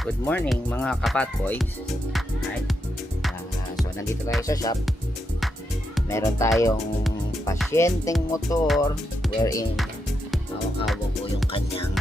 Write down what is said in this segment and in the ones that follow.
good morning mga kapat boys. Alright. Ah, so nandito tayo sa shop. Meron tayong pasyenteng motor wherein awang-awang po yung kanyang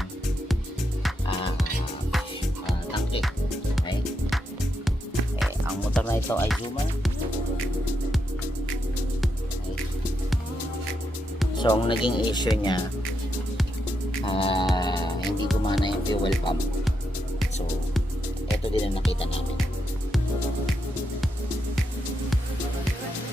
ah, ah, tangke. Okay? Eh, ang motor na ito ay Zuma. Okay. So, ang naging issue niya, ah, hindi gumana yung fuel pump. Ito din ang nakita namin.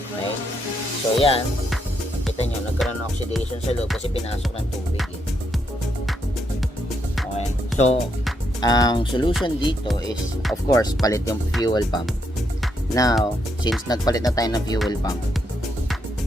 Okay? So, yan. Kita nyo, nagkaroon ng oxidation sa loob kasi pinasok ng tubig. Eh. Okay? So, ang solution dito is, of course, palit yung fuel pump. Now, since nagpalit na tayo ng fuel pump,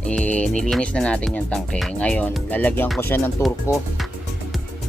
eh, nilinis na natin yung tangke. Ngayon, lalagyan ko siya ng turko.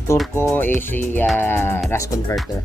Turko is si ah, rust converter.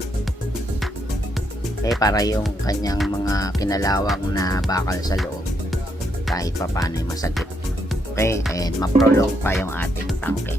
Okay, para yung kanyang mga kinalawang na bakal sa loob kahit pa paano ay masagip. Okay, and maprolong pa yung ating tangke.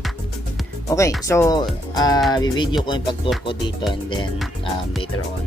Okay, so uh, video ko yung pag-turko dito and then um, later on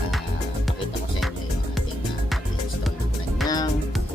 ah, pakita ko sa inyo yung ating uh, pag-install ng kanyang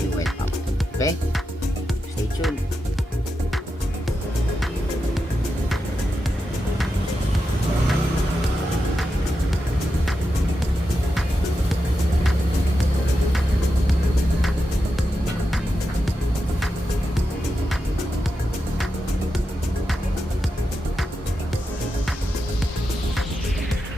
fuel pump. Okay? Stay tuned.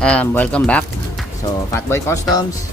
Um, welcome back. So, Fatboy Customs.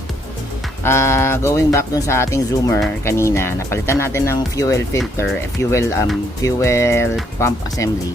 Uh, going back dun sa ating zoomer kanina, napalitan natin ng fuel filter, eh, fuel um, fuel pump assembly.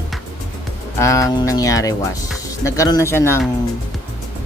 Ang nangyari was, nagkaroon na siya ng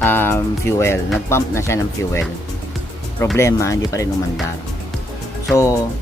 um, fuel, nagpump na siya ng fuel. Problema, hindi pa rin umandar. So,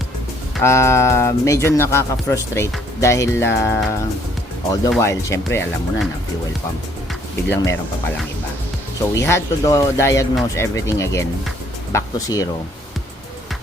uh, medyo nakaka-frustrate dahil uh, all the while, syempre, alam mo na na fuel pump biglang meron pa palang iba. So we had to do, diagnose everything again back to zero.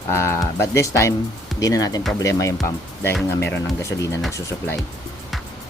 Uh, but this time, di na natin problema yung pump dahil nga meron ng gasolina nagsusupply.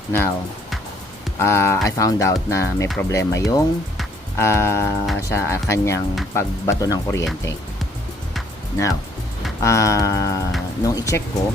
Now, uh, I found out na may problema yung uh, sa kanyang pagbato ng kuryente. Now, uh, nung i-check ko,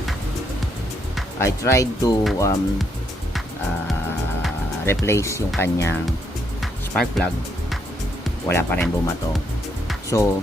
I tried to um, uh, replace yung kanyang spark plug wala pa rin bumato. So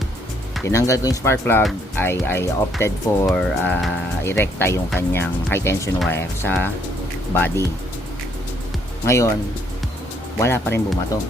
tinanggal ko yung spark plug I, I opted for uh, irekta yung kanyang high tension wire sa body. Ngayon wala pa rin bumato.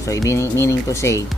So meaning to say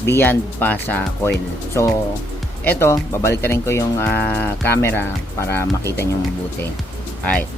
beyond pa sa coil. So eto babalik rin ko yung uh, camera para makita nyo mabuti. Alright.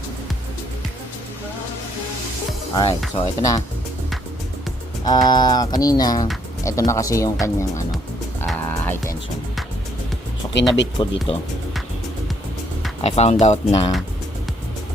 Alright so ito na ah kanina ito na kasi yung kanyang ano ah, high tension so kinabit ko dito I found out na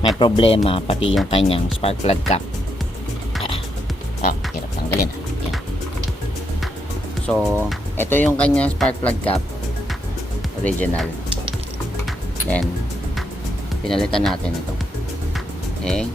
may problema pati yung kanyang spark plug cap ah, oh, hirap tanggalin ah. Yan. so ito yung kanyang spark plug cap original then pinalitan natin ito. Okay?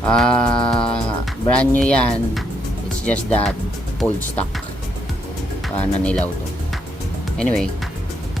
Ah, brand new yan. It's just that old stock. Ah, nanilaw to. Anyway,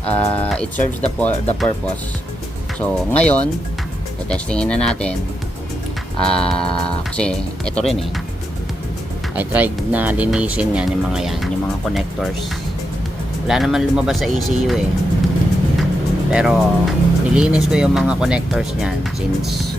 uh, it serves the the purpose. So, ngayon, testingin na natin. Ah, kasi ito rin eh. I tried na linisin yan yung mga yan, yung mga connectors. Wala naman lumabas sa ECU eh. Pero nilinis ko yung mga connectors niyan since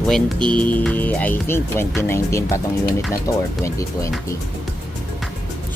20 I think 2019 pa tong unit na to or 2020.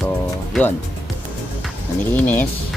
So, yun. Nilinis.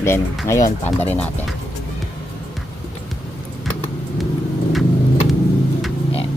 Then, ngayon, panda rin natin. Ayan.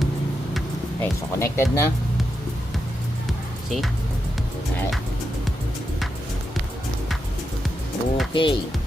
Okay, so connected na. See? Alright. Okay.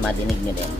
Madinig nyo din.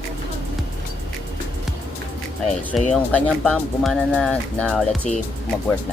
Okay, so yung kanyang pump gumana na. Now, let's see mag-work na.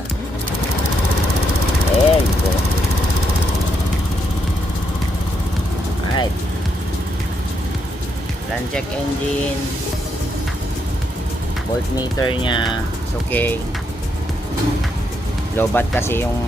There you go. Alright. Run check engine. Voltmeter niya. It's okay. Low bat kasi yung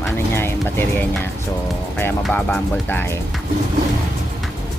ano niya, yung baterya niya. So, kaya mababa ang voltahe.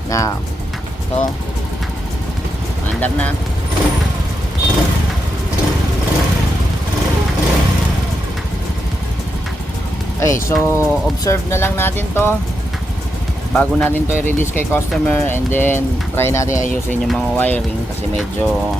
Now, ito. Andar na. Okay, so observe na lang natin to. Bago natin to i-release kay customer and then try natin ayusin yung mga wiring kasi medyo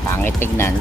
pangit tignan.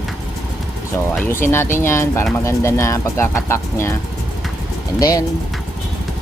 So ayusin natin yan para maganda na pagkakatak nya and then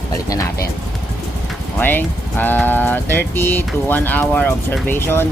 balik na natin. Okay Ah, 30 to 1 hour observation.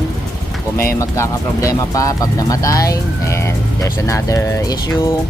Kung may magkakaproblema pa pag namatay and there's another issue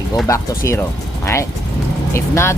we go back to zero. Okay if not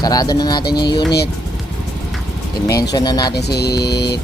sarado na natin yung unit. I-mention na natin si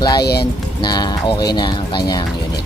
client na okay na ang kanyang unit.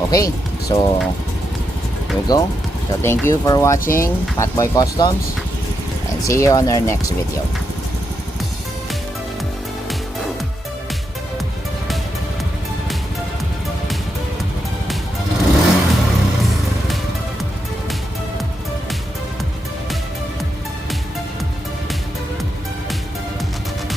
Okay? So here we go. So thank you for watching Fatboy Customs and see you on our next video